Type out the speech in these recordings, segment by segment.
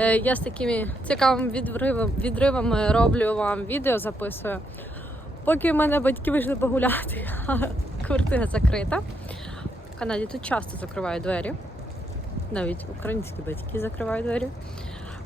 Е, Я з такими цікавими відривами, роблю вам відео, записую. Поки в мене батьки вийшли погуляти, а квартира закрита. В Канаді тут часто закривають двері. Навіть українські батьки закривають двері.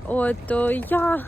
От то я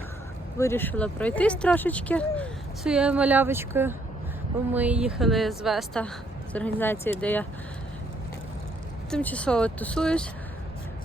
вирішила пройтись трошечки своєю малявочкою. Бо Ми їхали з Веста з організації, де я тимчасово тусуюсь.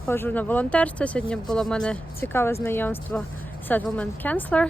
Ходжу на волонтерство. Сьогодні було в мене цікаве знайомство Settlement Counselor.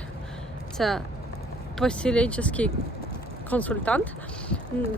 Це поселенческий консультант.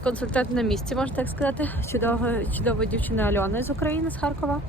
Консультант на місці, можна так сказати. Чудова, чудова дівчина Альона з України, з Харкова,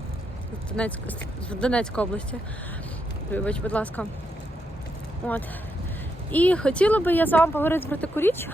з Донецької, з Донецької області. Вибач, будь ласка. От. І хотіла би я з вами поговорити про таку річ,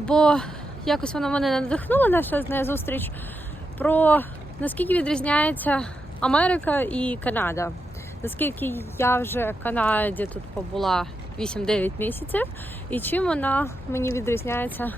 бо якось вона мене надихнула наша з нею зустріч про наскільки відрізняється Америка і Канада. Наскільки я вже в Канаді тут побула 8-9 місяців, і чим вона мені відрізняється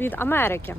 від Америки.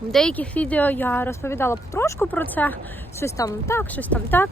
В деяких відео я розповідала трошку про це, щось там так, щось там так.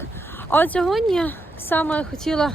А от сьогодні саме хотіла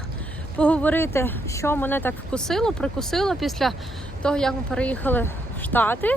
поговорити, що мене так вкусило, прикусило після того, як ми переїхали в Штати,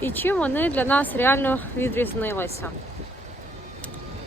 і чим вони для нас реально відрізнилися.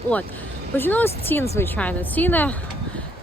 От, почну з цін, звичайно. Ціни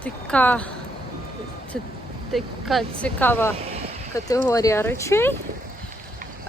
така, така цікава категорія речей.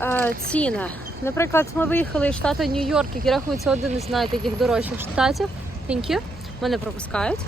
Е, ціни. Наприклад, ми виїхали із штату Нью-Йорк, який рахується один із найтаких дорожчих штатів. Thank you. Мене пропускають.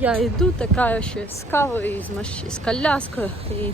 Я йду така ще з кавою, з, маш... з коляскою, і...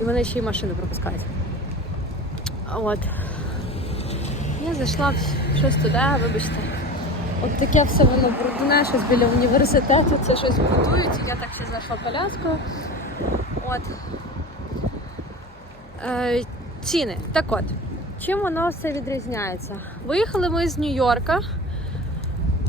і мене ще й машину пропускають. От. Я зайшла щось туди, вибачте. От таке все воно брудне, щось біля університету, це щось будують. Я так ще зайшла коляскою. От. Е, ціни. Так от, чим воно все відрізняється? Виїхали ми з Нью-Йорка,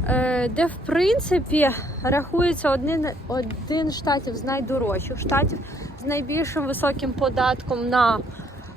е, де в принципі рахується один, один штатів з найдорожчих штатів з найбільшим високим податком на,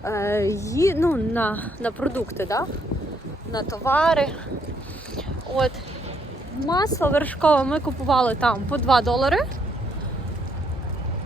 е, ну, на, на продукти, да? на товари. От. Масло вершкове ми купували там по 2 долари.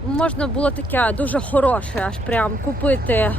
Можна було таке дуже хороше, аж прям купити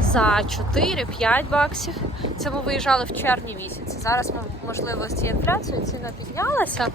за 4-5 баксів. Це ми виїжджали в червні місяці. Зараз ми, можливо, з цією інфляцією ціна піднялася.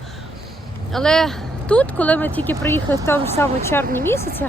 Але тут, коли ми тільки приїхали в тому самому червні місяці,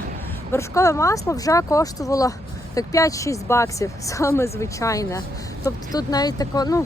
вершкове масло вже коштувало так 5-6 баксів, саме звичайне. Тобто тут навіть тако, ну,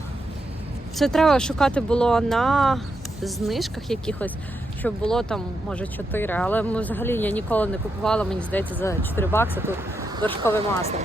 це треба шукати було на знижках якихось, щоб було там, може, 4. Але ми взагалі я ніколи не купувала, мені здається, за 4 бакси тут вершкове масло.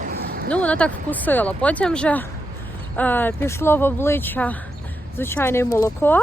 Ну, воно так вкусило. Потім вже е, пішло в обличчя звичайне молоко.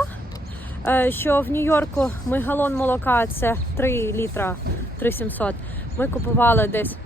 Е, що в Нью-Йорку ми галон молока це 3 літра 3700. Ми купували десь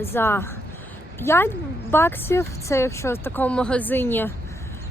за 5 баксів. Це якщо в такому магазині,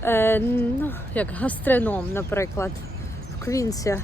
е, ну, як гастроном, наприклад, в Квінсі.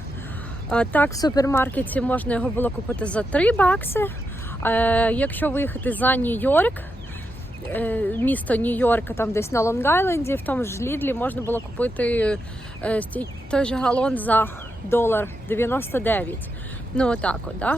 А так, в супермаркеті можна його було купити за 3 бакси. Е, якщо виїхати за Нью-Йорк, е, місто Нью-Йорка, там десь на Лонг-Айленді, в тому ж Лідлі можна було купити е, той же галон за долар 99. Ну, отак от, да?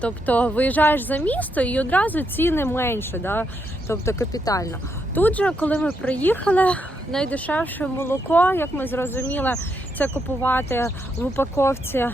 Тобто виїжджаєш за місто і одразу ціни менше, да? тобто капітально. Тут же, коли ми приїхали, найдешевше молоко, як ми зрозуміли, це купувати в упаковці.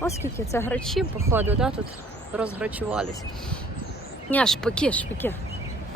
Оскільки це грачі, походу, да? тут розграчувались. Ні, шпаки, шпаки.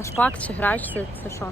А шпак чи грач, це, це що?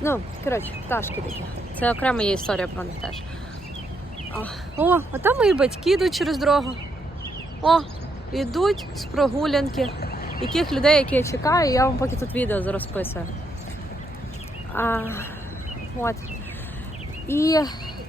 Ну, коротше, пташки такі. Це окрема є історія про них теж. А, О, а там мої батьки йдуть через дорогу. О, йдуть з прогулянки. Яких людей, які я чекаю, я вам поки тут відео розписую. А, от. І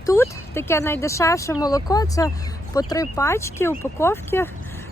тут таке найдешевше молоко це по три пачки упаковки.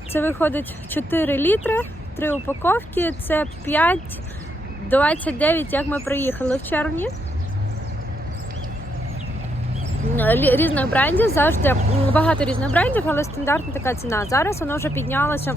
Це виходить 4 літри, три упаковки, це 5,29, як ми приїхали в червні. Різних брендів завжди багато різних брендів, але стандартна така ціна. Зараз воно вже піднялося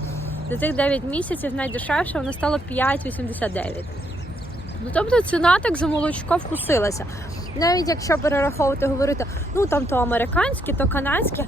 за цих 9 місяців найдешевше, воно стало 5,89. Ну тобто ціна так за молочко вкусилася. навіть якщо перераховувати, говорити, ну там то американське, то канадське,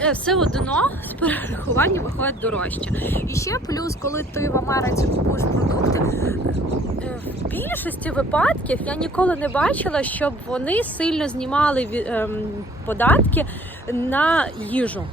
е, все одно з перерахування виходить дорожче. І ще плюс, коли ти в Америці купуєш продукти, е, в більшості випадків я ніколи не бачила, щоб вони сильно знімали ем, податки на їжу.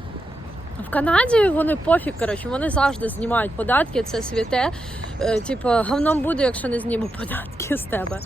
В Канаді вони пофіг, коротше, вони завжди знімають податки, це святе. Е, типу, говном буде, якщо не зніму податки з тебе.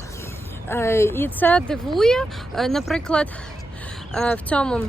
Е, і це дивує. Е, наприклад, в цьому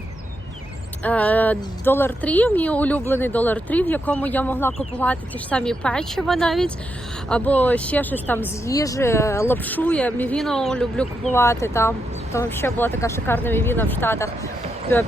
Dollar Tree, мій улюблений Dollar Tree, в якому я могла купувати ті ж самі печива навіть, або ще щось там з їжі, лапшу, я мівіну люблю купувати там. Там ще була така шикарна мівіна в Штатах.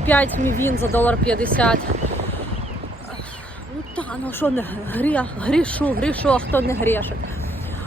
5 мівін за долар 50. Та, ну що не грі, грішу, грішу, а хто не грішить.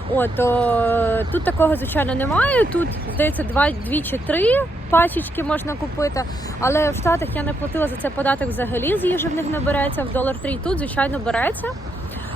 От, о, тут такого, звичайно, немає. Тут, здається, два, дві чи три пачечки можна купити. Але в Штатах я не платила за це податок взагалі, з їжі в них не береться, в долар 3 тут, звичайно, береться.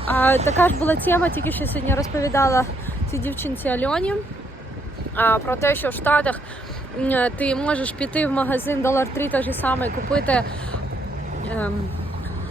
А, така ж була тема, тільки що сьогодні розповідала цій дівчинці Альоні. А, про те, що в Штатах ти можеш піти в магазин долар 3 той же самий, купити ем,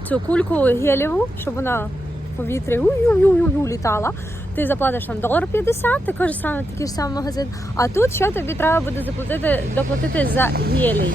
цю кульку гелєву, щоб вона в повітрі у-ю-ю-ю літала. Ти заплатиш там долар 50, такий ж самий, такий ж самий магазин. А тут що тобі треба буде заплатити, доплатити за гелій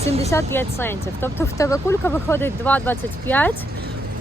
75 центів. Тобто в тебе кулька виходить 2,25,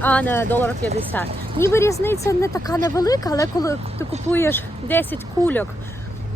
а не долар 50. Ніби різниця не така невелика, але коли ти купуєш 10 кульок,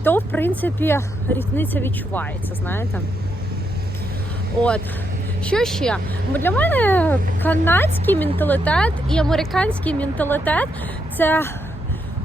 то в принципі різниця відчувається, знаєте. От. Що ще? Для мене канадський менталітет і американський менталітет це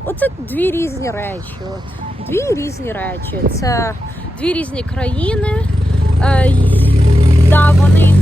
оце дві різні речі. От. Дві різні речі. Це дві різні країни. Е, да, вони,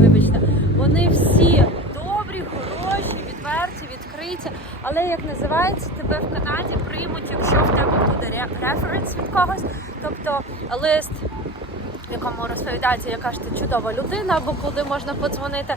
вибачте, вони всі добрі, хороші, відверті, відкриті. Але як називається, тебе в Канаді приймуть, якщо в тебе буде референс від когось, тобто лист в якому розповідається, яка ж ти чудова людина, або куди можна подзвонити.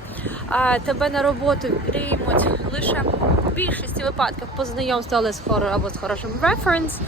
Тебе на роботу приймуть лише в більшості випадків по знайомству, але з хоро або з хорошим референс.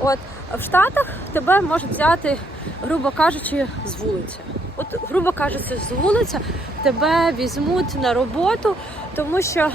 От в Штатах тебе можуть взяти, грубо кажучи, з вулиці. От, грубо кажучи, з вулиці тебе візьмуть на роботу, тому що.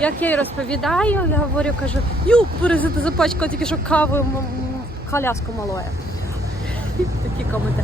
Як я й розповідаю, я говорю, кажу, ю, перезити запачкала тільки що м- коляску малою такі коменти.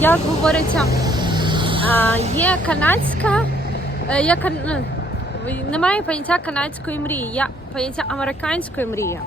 Як говориться, є канадська, е, є кан... ну, немає поняття канадської мрії, є поняття американської мрії.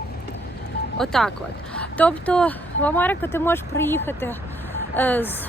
Отак от. Тобто в Америку ти можеш приїхати е, з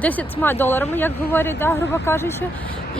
10 доларами, як говорять, да, грубо кажучи,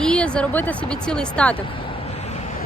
і заробити собі цілий статок,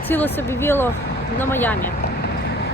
цілу собі вілу на Майамі.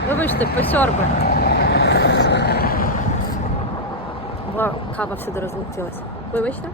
Вибачте, посьорби. Бо кава всюди розлетілася. Вибачте.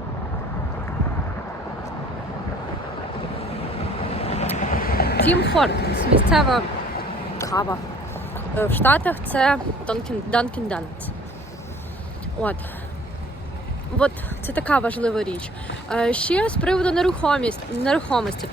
Тім Хортонс, місцева кава. Е, В Штатах це Dunkin' Donuts. От. От це така важлива річ. Е, Ще з приводу нерухомості.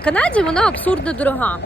В Канаді вона абсурдно дорога.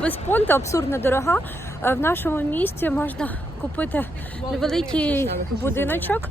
Без понту абсурдно дорога. Е, В нашому місті можна купити невеликий будиночок.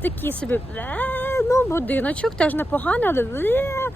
Такий собі, е, ну, будиночок теж непоганий, але е.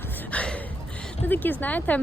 ну, такі, знаєте,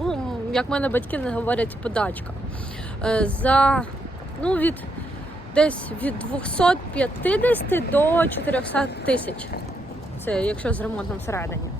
ну, як в мене батьки не говорять, подачка. Е, За ну, від десь від 250 до 400 тисяч. Це якщо з ремонтом всередині.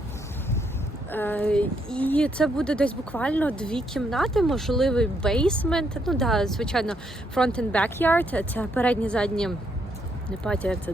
Е, І це буде десь буквально дві кімнати, можливий бейсмент. Ну да, звичайно, front and backyard, це передні задні не патія, це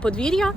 подвір'я.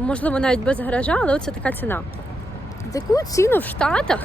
Можливо, навіть без гаража, але оце така ціна. Таку ціну в Штатах,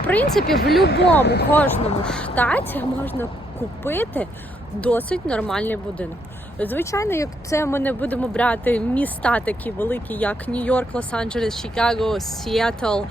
в принципі, в будь-якому кожному штаті можна купити досить нормальний будинок. Звичайно, як це ми не будемо брати міста такі великі, як Нью-Йорк, Лос-Анджелес, Чикаго, Сіетл.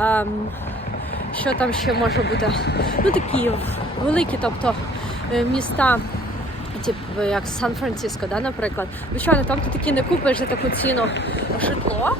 ем, що там ще може бути? Ну такі великі, тобто е, міста. Типу, як Сан-Франциско, да, наприклад. Звичайно, там ти таки не купиш за таку ціну житло.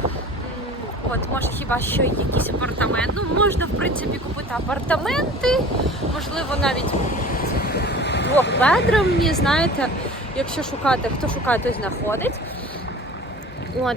От, може, хіба що якийсь апартамент. Ну, можна, в принципі, купити апартаменти, можливо, навіть двохбедромні, знаєте, якщо шукати, хто шукає, той знаходить. От.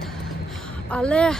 Але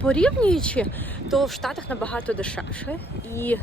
порівнюючи, то в Штатах набагато дешевше і,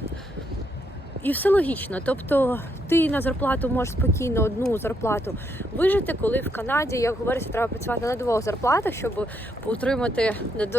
і все логічно. Тобто ти на зарплату можеш спокійно одну зарплату вижити, коли в Канаді, як говориться, треба працювати на двох зарплатах, щоб утримати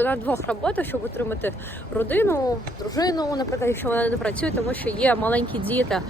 на- двох роботах, щоб утримати родину, дружину, наприклад, якщо вона не працює, тому що є маленькі діти.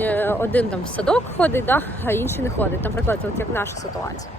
Е, Один там в садок ходить, да, а інший не ходить. Наприклад, от як наша ситуація.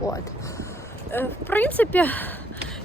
От. Е, В принципі,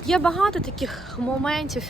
є багато таких моментів,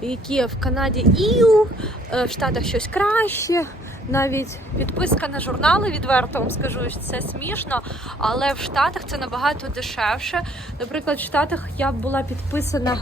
які в Канаді іу, е, в Штатах щось краще. Навіть підписка на журнали, відверто вам скажу, що це смішно, але в Штатах це набагато дешевше. Наприклад, в Штатах я була підписана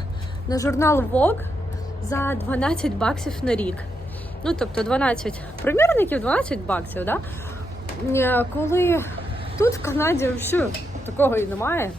на журнал Vogue за 12 баксів на рік. Ну, тобто 12 примірників, 12 баксів, да? Е, Коли тут в Канаді що, такого і немає,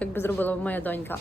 як би зробила моя донька.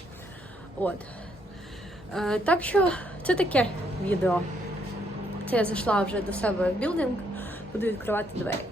От. Е, так що це таке відео. Це я зайшла вже до себе в білдинг, буду відкривати двері.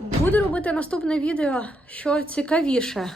Буду робити наступне відео, що цікавіше,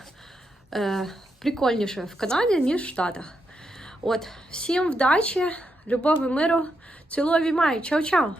е, прикольніше в Канаді, ніж в Штатах. От, всім вдачі, любові, миру, цілові маю. Чао-чао!